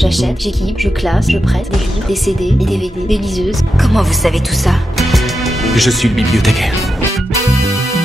J'achète, j'équipe, je classe, je prête des livres, des CD, des DVD, des liseuses. Comment vous savez tout ça? Je suis le bibliothécaire.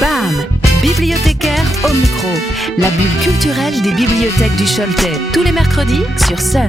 BAM Bibliothécaire au micro. La bulle culturelle des bibliothèques du Choletais. Tous les mercredis sur Sun.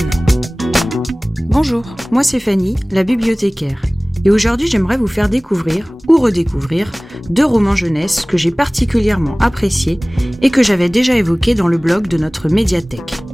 Bonjour, moi c'est Fanny, la bibliothécaire. Et aujourd'hui j'aimerais vous faire découvrir ou redécouvrir deux romans jeunesse que j'ai particulièrement appréciés et que j'avais déjà évoqués dans le blog de notre médiathèque.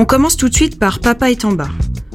On commence tout de suite par Papa est en bas,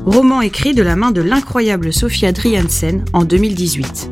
roman écrit de la main de l'incroyable Sophie Adriansen en 2018.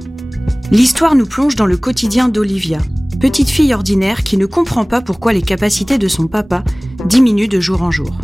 L'histoire nous plonge dans le quotidien d'Olivia, petite fille ordinaire qui ne comprend pas pourquoi les capacités de son papa diminuent de jour en jour.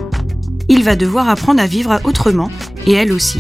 Il va devoir apprendre à vivre autrement, et elle aussi.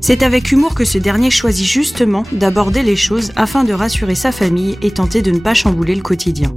C'est avec humour que ce dernier choisit justement d'aborder les choses afin de rassurer sa famille et tenter de ne pas chambouler le quotidien.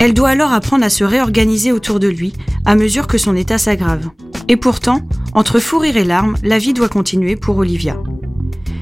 Elle doit alors apprendre à se réorganiser autour de lui à mesure que son état s'aggrave. Et pourtant, entre fou rire et larmes, la vie doit continuer pour Olivia.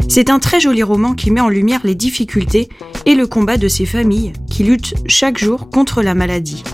C'est un très joli roman qui met en lumière les difficultés et le combat de ces familles qui luttent chaque jour contre la maladie.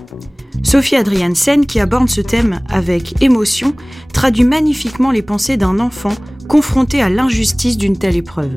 Sophie Adriansen, qui aborde ce thème avec émotion, traduit magnifiquement les pensées d'un enfant confronté à l'injustice d'une telle épreuve.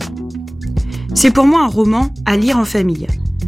C'est pour moi un roman à lire en famille.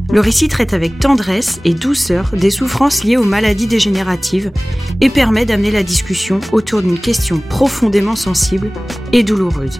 Le récit traite avec tendresse et douceur des souffrances liées aux maladies dégénératives et permet d'amener la discussion autour d'une question profondément sensible et douloureuse.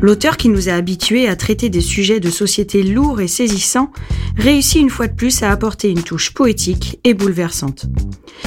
L'auteur qui nous a habitués à traiter des sujets de société lourds et saisissants réussit une fois de plus à apporter une touche poétique et bouleversante.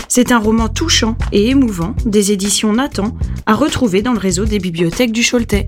C'est un roman touchant et émouvant des éditions Nathan à retrouver dans le réseau des bibliothèques du Choletais.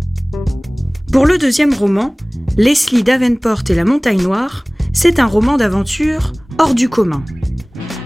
Pour le deuxième roman, Leslie Davenport et la montagne noire, c'est un roman d'aventure hors du commun.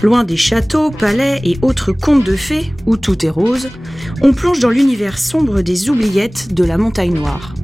Loin des châteaux, palais et autres contes de fées, où tout est rose, on plonge dans l'univers sombre des oubliettes de la montagne noire.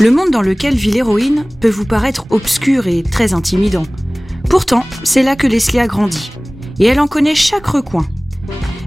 Le monde dans lequel vit l'héroïne peut vous paraître obscur et très intimidant. Pourtant, c'est là que Leslie a grandi. Et elle en connaît chaque recoin.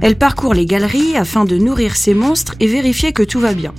Elle parcourt les galeries afin de nourrir ses monstres et vérifier que tout va bien.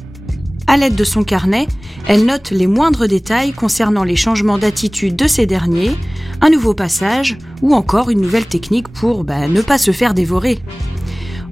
À l'aide de son carnet, elle note les moindres détails concernant les changements d'attitude de ces derniers, un nouveau passage ou encore une nouvelle technique pour bah, ne pas se faire dévorer.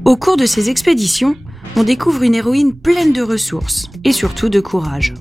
Au cours de ces expéditions, on découvre une héroïne pleine de ressources et surtout de courage.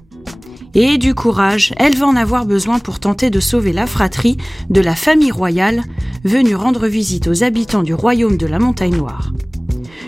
Et du courage, elle va en avoir besoin pour tenter de sauver la fratrie de la famille royale venue rendre visite aux habitants du royaume de la Montagne Noire.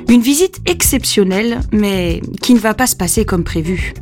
Une visite exceptionnelle, mais qui ne va pas se passer comme prévu.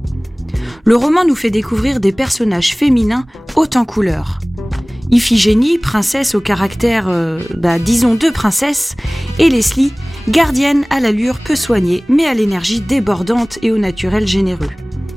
Le roman nous fait découvrir des personnages féminins haut en couleur. Iphigénie, princesse au caractère, euh, bah, disons deux princesses, et Leslie, gardienne à l'allure peu soignée, mais à l'énergie débordante et au naturel généreux.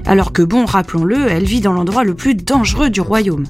Alors que bon, rappelons-le, elle vit dans l'endroit le plus dangereux du royaume.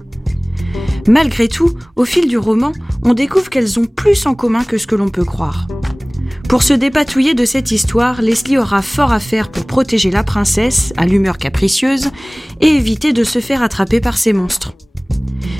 Malgré tout, au fil du roman, on découvre qu'elles ont plus en commun que ce que l'on peut croire. Pour se dépatouiller de cette histoire, Leslie aura fort à faire pour protéger la princesse, à l'humeur capricieuse, et éviter de se faire attraper par ces monstres.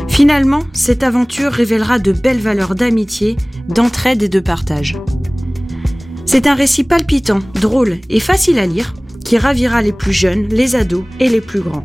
Finalement, cette aventure révélera de belles valeurs d'amitié, d'entraide et de partage. C'est un récit palpitant, drôle et facile à lire, qui ravira les plus jeunes, les ados et les plus grands.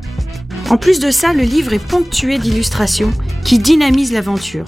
En plus de ça, le livre est ponctué d'illustrations qui dynamisent l'aventure.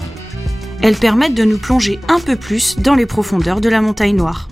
Elles permettent de nous plonger un peu plus dans les profondeurs de la montagne noire.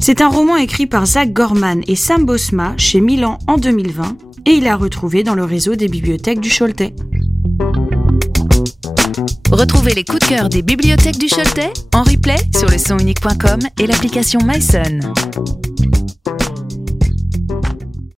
C'est un roman écrit par Zach Gorman et Sam Bosma chez Milan en 2020 et il est retrouvé dans le réseau des bibliothèques du Choletais. Retrouvez les coups de cœur des bibliothèques du Choletais en replay sur le sonunique.com et l'application MySun.